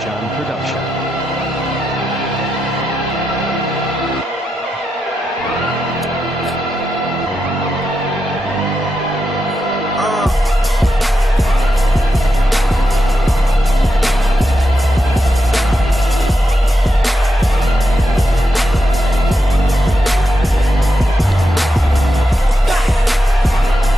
John production.